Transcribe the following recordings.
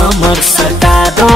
हमर सता दो।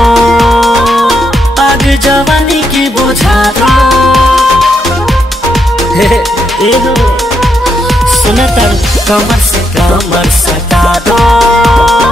आग जवानी की बुझा दो। सुनता कमर से कमर सता दो।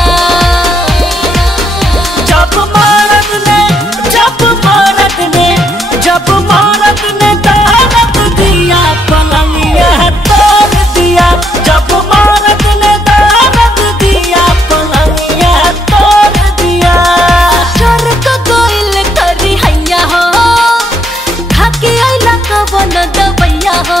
न दबैया हो